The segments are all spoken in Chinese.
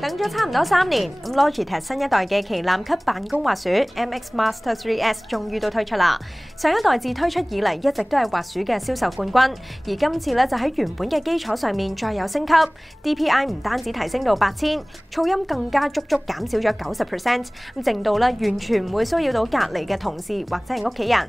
等咗差唔多三年，咁 Logitech 新一代嘅旗艦級辦公滑鼠 MX Master 3S 终於都推出啦。上一代自推出以嚟一直都係滑鼠嘅銷售冠軍，而今次咧就喺原本嘅基礎上面再有升級，DPI 唔單止提升到八千，噪音更加足足減少咗九十 percent，咁靜到咧完全唔會騷擾到隔離嘅同事或者係屋企人。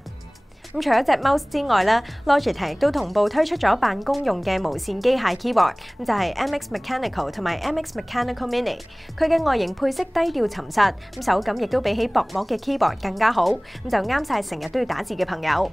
咁除咗隻 mouse 之外咧，Logitech 都同步推出咗辦公用嘅無線機械 keyboard，咁就係 MX Mechanical 同埋 MX Mechanical Mini。佢嘅外形配色低調沉實，咁手感亦都比起薄膜嘅 keyboard 更加好，咁就啱晒成日都要打字嘅朋友。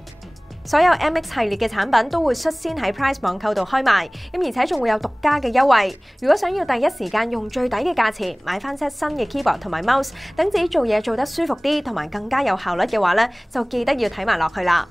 所有 MX 系列嘅產品都會率先喺 Price 網購度開賣，咁而且仲會有獨家嘅優惠。如果想要第一時間用最抵嘅價錢買翻 set 新嘅 keyboard 同埋 mouse，等自己做嘢做得舒服啲，同埋更加有效率嘅話咧，就記得要睇埋落去啦。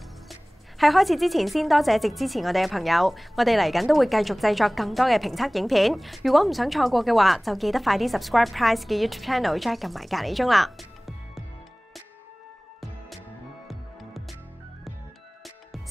喺開始之前，先多謝一直支持我哋嘅朋友。我哋嚟緊都會繼續製作更多嘅評測影片。如果唔想錯過嘅話，就記得快啲 subscribe Price 嘅 YouTube channel，再撳埋隔離鐘啦。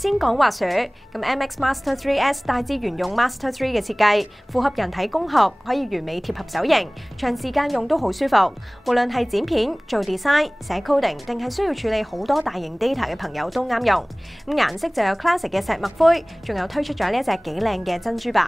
先講滑雪，咁 MX Master 3S 大致沿用 Master 3嘅設計，符合人體工學，可以完美貼合手型，長時間用都好舒服。無論係剪片、做 design、寫 coding，定係需要處理好多大型 data 嘅朋友都啱用。咁顏色就有 classic 嘅石墨灰，仲有推出咗呢一隻幾靚嘅珍珠白。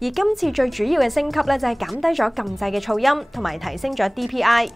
而今次最主要嘅升級咧，就係減低咗撳掣嘅噪音，同埋提升咗 DPI。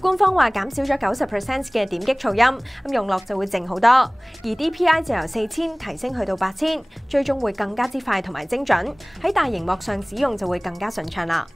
官方話減少咗九十 percent 嘅點擊噪音，咁用落就會靜好多。而 DPI 就由四千提升去到八千，最終會更加之快同埋精準，喺大熒幕上使用就會更加順暢啦。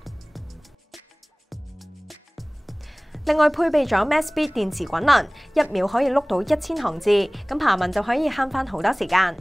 另外配備咗 Max Speed 電池滾輪，一秒可以碌到一千行字，咁爬文就可以慳翻好多時間。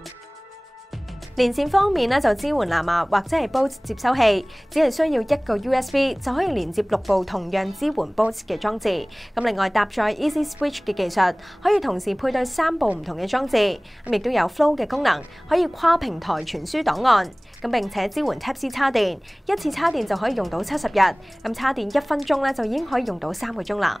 連線方面咧就支援藍牙或者系 Bose 接收器，只係需要一個 USB 就可以連接六部同樣支援 Bose 嘅裝置。咁另外搭載 Easy Switch 嘅技術，可以同時配對三部唔同嘅裝置。咁亦都有 Flow 嘅功能，可以跨平台傳輸檔案。咁並且支援 Type C 插電，一次插電就可以用到七十日。咁插電一分鐘咧就已經可以用到三個鐘啦。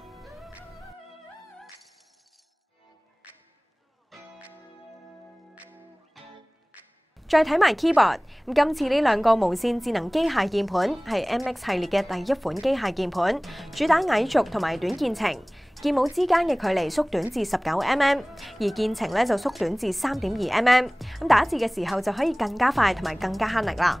再睇埋 keyboard，咁今次呢兩個無線智能機械鍵盤係 MX 系列嘅第一款機械鍵盤，主打矮軸同埋短鍵程，鍵帽之間嘅距離縮短至十九 mm，而鍵程咧就縮短至三點二 mm，咁打字嘅時候就可以更加快同埋更加慳力啦。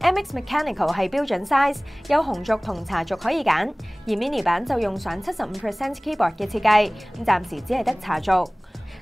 MX Mechanical 係標準 size，有紅軸同茶軸可以揀，而 mini 版就用上七十五 percent keyboard 嘅設計，咁暫時只係得茶軸。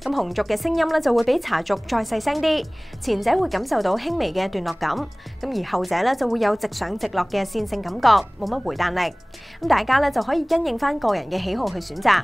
咁紅軸嘅聲音咧就會比茶軸再細聲啲，前者會感受到輕微嘅段落感，咁而後者咧就會有直上直落嘅線性感覺，冇乜回彈力。咁大家咧就可以因應翻個人嘅喜好去選擇。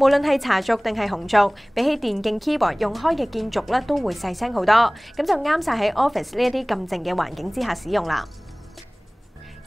無論係茶軸定係紅軸，比起電競 keyboard 用開嘅鍵軸咧都會細聲好多，咁就啱晒喺 office 呢一啲咁靜嘅環境之下使用啦。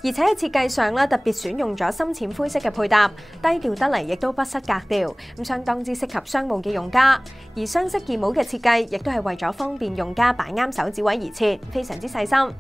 而且喺設計上咧，特別選用咗深淺灰色嘅配搭，低調得嚟，亦都不失格調，咁相當之適合商務嘅用家。而雙色鍵帽嘅設計，亦都係為咗方便用家擺啱手指位而設，非常之細心。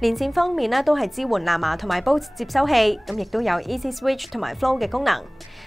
連線方面咧，都係支援藍牙同埋 Bose 接收器，咁亦都有 Easy Switch 同埋 Flow 嘅功能。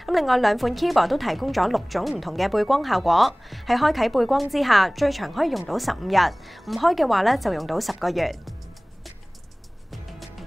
咁另外兩款 keyboard 都提供咗六種唔同嘅背光效果，喺開啟背光之下，最長可以用到十五日，唔開嘅話咧就用到十個月。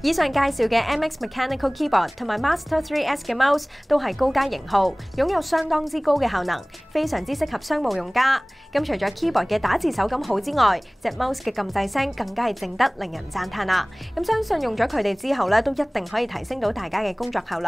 以上介紹嘅 MX Mechanical Keyboard 同埋 Master 3S 嘅 Mouse 都係高階型號，擁有相當之高嘅效能，非常之適合商務用家。咁除咗 Keyboard 嘅打字手感好之外，隻 Mouse 嘅撳掣聲更加係靜得令人讚嘆啦。咁相信用咗佢哋之後咧，都一定可以提升到大家嘅工作效率。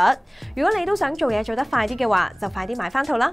如果你都想做嘢做得快啲嘅話，就快啲買翻套啦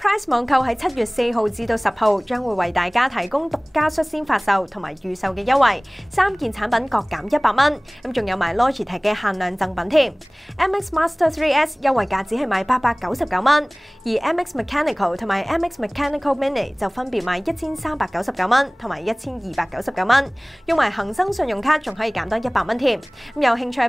！Price 網購喺七月四號至到十號將會為大家提供獨家率先發售同埋預售嘅優惠，三件產品各減一百蚊，咁仲有埋 Logitech 嘅限量贈品添。MX Master 3S 優惠價只係賣八百九十九蚊，而 MX Mechanical 同埋 MX Mechanical Mini 就分別賣一千三百九十九蚊同埋一千二百九十九蚊，用埋恒生信用卡仲可以減多一百蚊添。咁有興趣嘅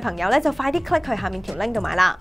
朋友咧就快啲 click 去下面條 link 度買啦。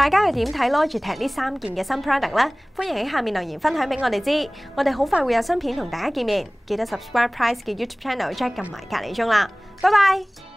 大家係點睇 Logitech 呢三件嘅新 product 呢？歡迎喺下面留言分享俾我哋知。我哋好快會有新片同大家見面，記得 subscribe Price 嘅 YouTube channel，check 撳埋隔離鐘啦。拜拜。